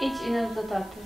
Idź ino do taty.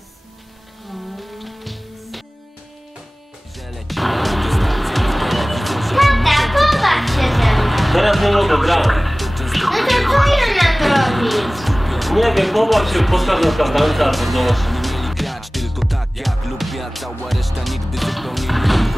Tata, pobaw się ze mną. Teraz nie mogę, grałem. No to co ja mam robić? Nie wiem, pobaw się, postaw na kawdance albo grać tylko tak jak cała reszta nigdy zupełnie nie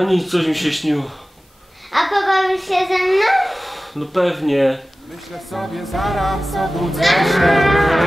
A nic, coś mi się śniło. A pobawisz się ze mną? No pewnie. Myślę sobie zaraz obudzę się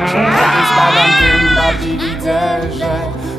Kiedy spadam tym bardziej widzę, że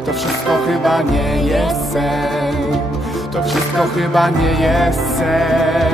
To wszystko chyba nie jest sen To wszystko chyba nie jest sen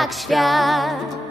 jak świat